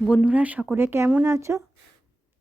বন্ধুরা, সকলে কেমন আছো?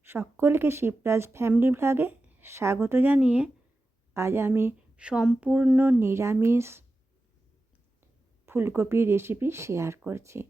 সকলকে শিবরাজ ফ্যামিলি ভ্লগে স্বাগত জানিয়ে আজ আমি সম্পূর্ণ নিরামিষ ফুলকপির রেসিপি শেয়ার করছি।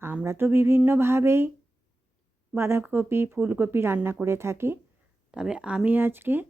আমরা তো বিভিন্নভাবেই বাঁধাকপি, ফুলকপি রান্না করে থাকি, তবে আমি আজকে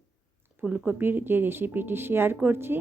ফুলকপির যে রেসিপিটি শেয়ার করছি,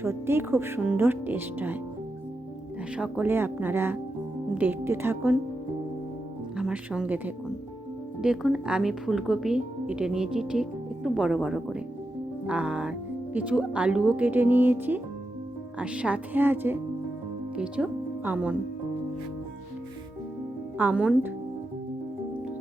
সত্যিই খুব সুন্দর টেস্ট হয়। সকলে আপনারা দেখতে থাকুন। আমার সঙ্গে থাকুন দেখুন, আমি ফুলকপি কেটে নিয়েছি ঠিক একটু বড় বড় করে। আর কিছু আলুও কেটে নিয়েছি। আর সাথে আছে কিছু আমন্ড। আমন্ড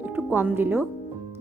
একটু কম দিলেও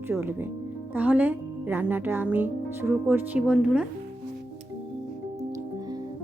চলবে। তাহলে রান্নাটা আমি শুরু করছি বন্ধুরা।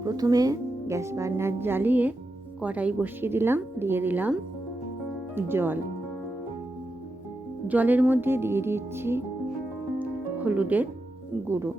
প্রথমে গ্যাস বার্নার জ্বালিয়ে কড়াই বসিয়ে দিলাম, দিয়ে দিলাম জল। জলের মধ্যে দিয়ে দিচ্ছি হলুদের গুঁড়ো।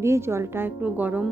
দিয়ে জলটা একটু গরম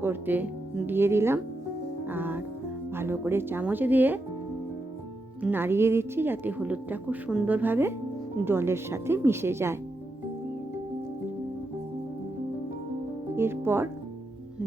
করতে দিয়ে দিলাম আর ভালো করে চামচ দিয়ে নাড়িয়ে দিচ্ছি যাতে হলুদটা খুব সুন্দরভাবে জলের সাথে মিশে যায়। এরপর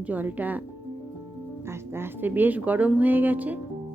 জলটা আস্তে আস্তে বেশ গরম হয়ে গেছে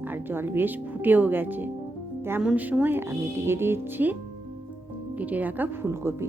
আর জল বেশ ফুটেও গেছে। তেমন সময় আমি দিয়ে দিচ্ছি কেটে রাখা ফুলকপি।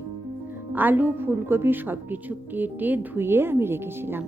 আলু, ফুলকপি সব কিছু কেটে ধুয়ে আমি রেখেছিলাম।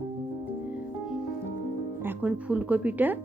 এখন ফুলকপিটা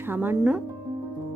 সামান্য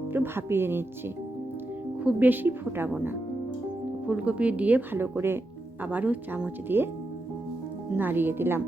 একটু ভাপিয়ে নিচ্ছি। খুব বেশি ফোটাবো না। ফুলকপি দিয়ে ভালো করে আবারও চামচ দিয়ে নাড়িয়ে দিলাম।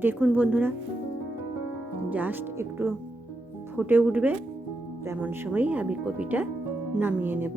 দেখুন বন্ধুরা, জাস্ট একটু ফুটে উঠবে, তেমন সময়ই আমি কপিটা নামিয়ে নেব।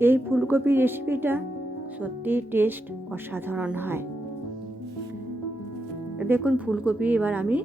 এই ফুলকপি রেসিপিটা সত্যি টেস্ট অসাধারণ হয়। দেখুন ফুলকপি এবার আমি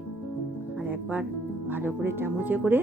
আর একবার ভালো করে চামচে করে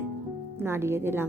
নাড়িয়ে দিলাম।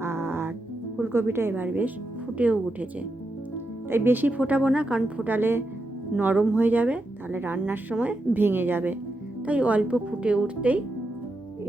আর ফুলকপিটা এবার বেশ ফুটেও উঠেছে। তাই বেশি ফোটাবো না, কারণ ফোটালে নরম হয়ে যাবে, তাহলে রান্নার সময় ভেঙে যাবে। তাই অল্প ফুটে উঠতেই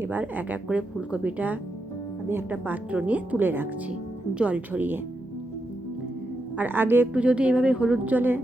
এবার এক এক করে ফুলকপিটা আমি একটা পাত্র নিয়ে তুলে রাখছি, জল ছড়িয়ে আর আগে একটু যদি এভাবে হলুদ জলে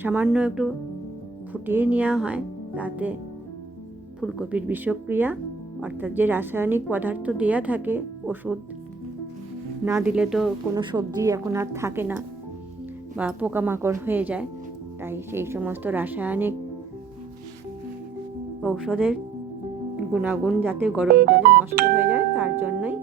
সামান্য একটু ফুটিয়ে নেওয়া হয়, তাতে ফুলকপির বিষক্রিয়া, অর্থাৎ যে রাসায়নিক পদার্থ দেওয়া থাকে, ওষুধ না দিলে তো কোনো সবজি এখন আর থাকে না বা পোকামাকড় হয়ে যায়, তাই সেই সমস্ত রাসায়নিক ঔষধের গুণাগুণ যাতে গরম জলে নষ্ট হয়ে যায়, তার জন্যই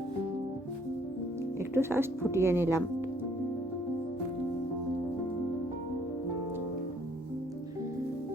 একটু শ্বাস ফুটিয়ে নিলাম।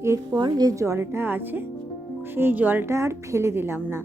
এরপর যে জলটা আছে, সেই জলটা আর ফেলে দিলাম না।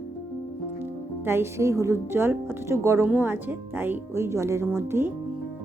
তাই সেই হলুদ জল অথচ গরমও আছে, তাই ওই জলের মধ্যেই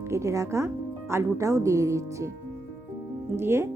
কেটে রাখা আলুটাও দিয়ে দিচ্ছি। দিয়ে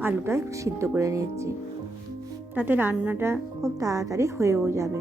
আলুটা সিদ্ধ করে নিচ্ছি। তাতে রান্নাটা খুব তাড়াতাড়ি হয়েও যাবে।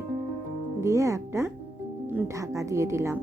দিয়ে একটা ঢাকা দিয়ে দিলাম।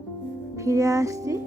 ফিরে আসছি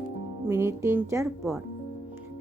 মিনিট তিন চার পর।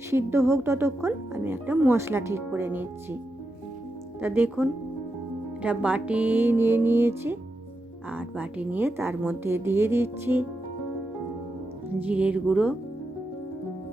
সিদ্ধ হোক ততক্ষণ আমি একটা মশলা ঠিক করে নিচ্ছি। তা দেখুন, এটা বাটি নিয়ে নিয়েছি আর বাটি নিয়ে তার মধ্যে দিয়ে দিচ্ছি জিরের গুঁড়ো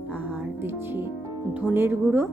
আর দিচ্ছি ধনের গুঁড়ো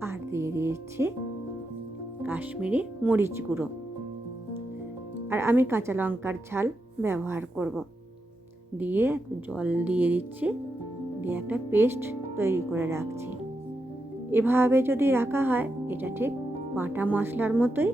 আর দিয়ে দিচ্ছি কাশ্মীরি মরিচ গুঁড়ো। আর আমি কাঁচা লঙ্কার ঝাল ব্যবহার করব। দিয়ে জল দিয়ে দিচ্ছি, দিয়ে একটা পেস্ট তৈরি করে রাখছি। এভাবে যদি রাখা হয়, এটা ঠিক বাটা মশলার মতোই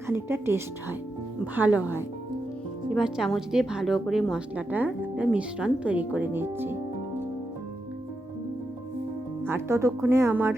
খানিকটা টেস্ট হয়, ভালো হয়। এবার চামচ দিয়ে ভালো করে মশলাটা একটা মিশ্রণ তৈরি করে নিচ্ছি। আর ততক্ষণে আমার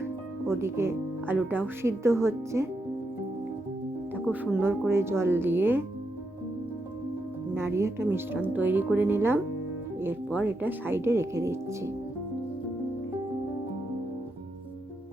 ওদিকে আলুটাও সিদ্ধ হচ্ছে। খুব সুন্দর করে জল দিয়ে নাড়িয়ে একটা মিশ্রণ তৈরি করে নিলাম। এরপর এটা সাইডে রেখে দিচ্ছি।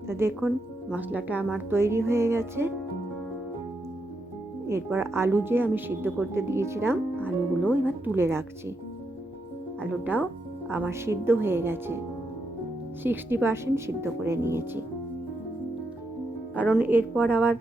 তা দেখুন, মশলাটা আমার তৈরি হয়ে গেছে। এরপর আলু যে আমি সিদ্ধ করতে দিয়েছিলাম, আলুগুলো এবার তুলে রাখছি। আলুটাও আমার সিদ্ধ হয়ে গেছে। সিক্সটি পার্সেন্ট সিদ্ধ করে নিয়েছি। কারণ এরপর আবার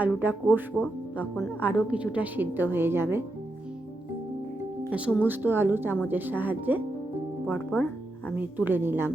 আলুটা কষবো, তখন আরও কিছুটা সিদ্ধ হয়ে যাবে। সমস্ত আলু চামচের সাহায্যে পরপর আমি তুলে নিলাম।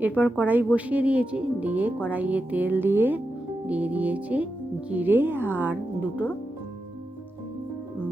এরপর কড়াই বসিয়ে দিয়েছি, দিয়ে কড়াইয়ে তেল দিয়ে দিয়ে দিয়েছি জিরে আর দুটো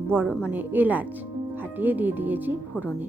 বড় মানে এলাচ ফাটিয়ে দিয়ে দিয়েছি ফোড়নে,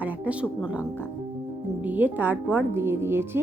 আর একটা শুকনো লঙ্কা। দিয়ে তারপর দিয়ে দিয়েছি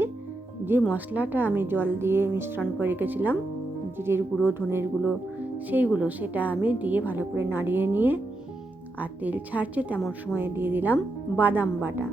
যে মশলাটা আমি জল দিয়ে মিশ্রণ করে রেখেছিলাম, জিরের গুঁড়ো, ধনের গুঁড়ো, সেইগুলো সেটা আমি দিয়ে ভালো করে নাড়িয়ে নিয়ে আর তেল ছাড়ছে তেমন সময়ে দিয়ে দিলাম বাদাম বাটা।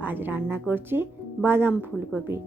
আজ রান্না করছি বাদাম ফুলকপি।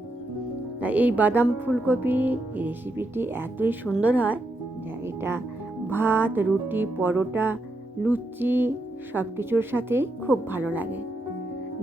তা এই বাদাম ফুলকপি রেসিপিটি এতই সুন্দর হয় যা এটা ভাত, রুটি, পরোটা, লুচি সব কিছুর সাথেই খুব ভালো লাগে।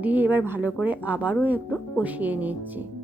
দিয়ে এবার ভালো করে আবারও একটু কষিয়ে নিচ্ছি।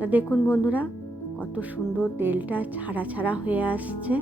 তা দেখুন বন্ধুরা, কত সুন্দর তেলটা ছাড়া ছাড়া হয়ে আসছে।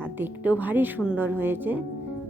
আর দেখতেও ভারী সুন্দর হয়েছে।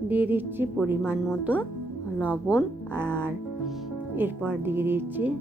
দিয়ে দিচ্ছি পরিমাণ মতো লবণ আর এরপর দিয়ে দিচ্ছি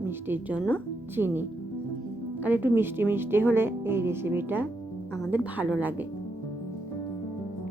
মিষ্টির জন্য চিনি। আর একটু মিষ্টি মিষ্টি হলে এই রেসিপিটা আমাদের ভালো লাগে।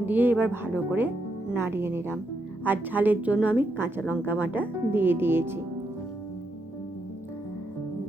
দিয়ে এবার ভালো করে নাড়িয়ে নিলাম। আর ঝালের জন্য আমি কাঁচা লঙ্কা বাটা দিয়ে দিয়েছি।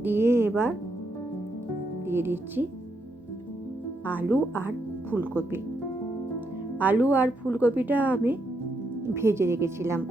দিয়ে এবার দিয়ে দিচ্ছি আলু আর ফুলকপি। আলু আর ফুলকপিটা আমি ভেজে রেখেছিলাম।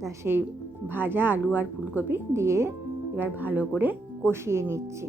তা সেই ভাজা আলু আর ফুলকপি দিয়ে এবার ভালো করে কষিয়ে নিচ্ছি।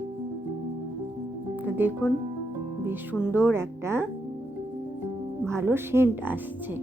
তো দেখুন, বেশ সুন্দর একটা ভালো সেন্ট আসছে।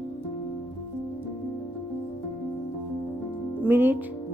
মিনিট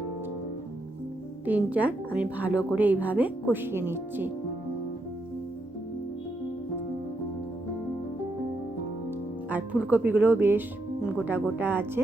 তিন চার, আমি ভালো করে এইভাবে কষিয়ে নিচ্ছি। আর ফুলকপিগুলো বেশ গোটা গোটা আছে।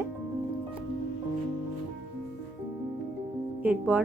এরপর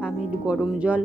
আমি গরম জল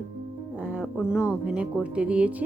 অন্য ওভেনে করতে দিয়েছি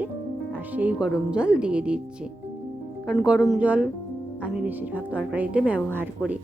আর সেই গরম জল দিয়ে দিচ্ছি। কারণ গরম জল আমি বেশিরভাগ তরকারিতে ব্যবহার করি।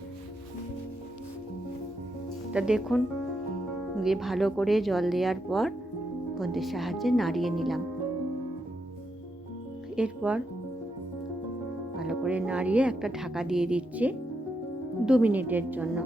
তা দেখুন দিয়ে ভালো করে জল দেওয়ার পর বন্দের সাহায্যে নাড়িয়ে নিলাম। এরপর ভালো করে নাড়িয়ে একটা ঢাকা দিয়ে দিচ্ছি দু মিনিটের জন্য।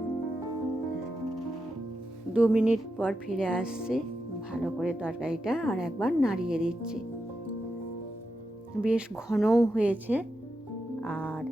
দু মিনিট পর ফিরে আসছি, ভালো করে তরকারিটা আর একবার নাড়িয়ে দিচ্ছি। বেশ ঘনও হয়েছে আর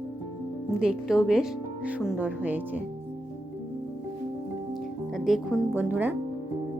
দেখতেও বেশ সুন্দর হয়েছে। তা দেখুন বন্ধুরা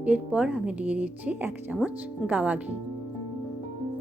এরপর আমি দিয়ে দিচ্ছি এক চামচ গাওয়া ঘি।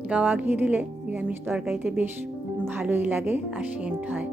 গাওয়া ঘি দিলে নিরামিষ তরকারিতে বেশ ভালোই লাগে আর সেন্ট হয়।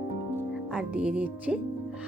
আর দিয়ে দিচ্ছি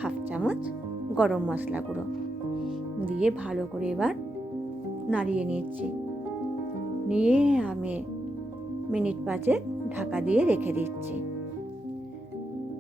হাফ চামচ গরম মশলা গুঁড়ো। দিয়ে ভালো করে এবার নাড়িয়ে নিচ্ছি। নিয়ে আমি মিনিট পাঁচে ঢাকা দিয়ে রেখে দিচ্ছি।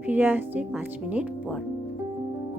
ফিরে আসছি পাঁচ মিনিট পর।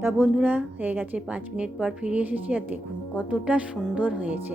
তা বন্ধুরা, হয়ে গেছে পাঁচ মিনিট পর ফিরে এসেছি আর দেখুন কতটা সুন্দর হয়েছে।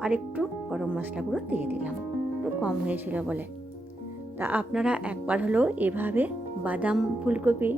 আর একটু গরম মশলাগুলো দিয়ে দিলাম, একটু কম হয়েছিল বলে। তা আপনারা একবার হলেও এভাবে বাদাম ফুলকপি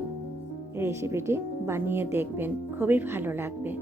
রেসিপিটি বানিয়ে দেখবেন, খুবই ভালো লাগবে।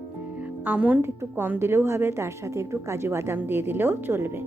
আমন্ড একটু কম দিলেও হবে, তার সাথে একটু কাজু বাদাম দিয়ে দিলেও চলবে।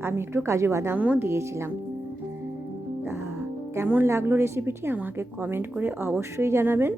আমি একটু কাজু বাদামও দিয়েছিলাম। কেমন লাগল রেসিপিটি আমাকে কমেন্ট করে অবশ্যই জানাবেন।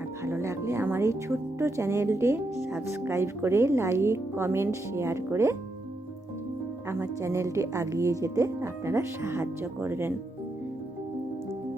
আর ভালো লাগলে আমার এই ছোট্ট চ্যানেলটি সাবস্ক্রাইব করে লাইক কমেন্ট শেয়ার করে আমার চ্যানেলটি আগিয়ে যেতে আপনারা সাহায্য করবেন।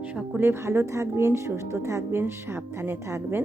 সকলে ভালো থাকবেন, সুস্থ থাকবেন, সাবধানে থাকবেন।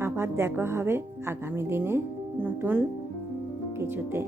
আবার দেখা হবে আগামী দিনে নতুন কিছুতে।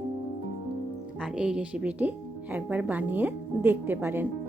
আর এই রেসিপিটি একবার বানিয়ে দেখতে পারেন।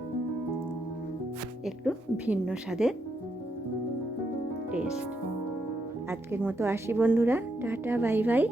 একটু ভিন্ন স্বাদের টেস্ট আজকের মতো আসি বন্ধুরা টাটা বাই বাই।